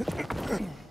Ugh.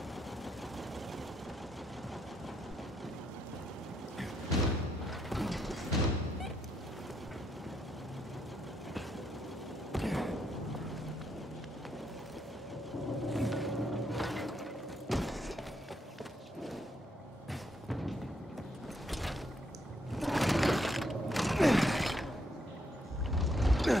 Yeah.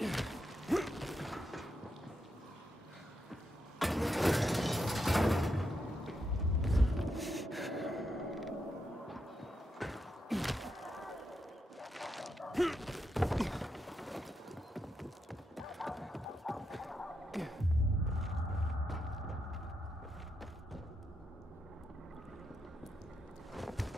rock.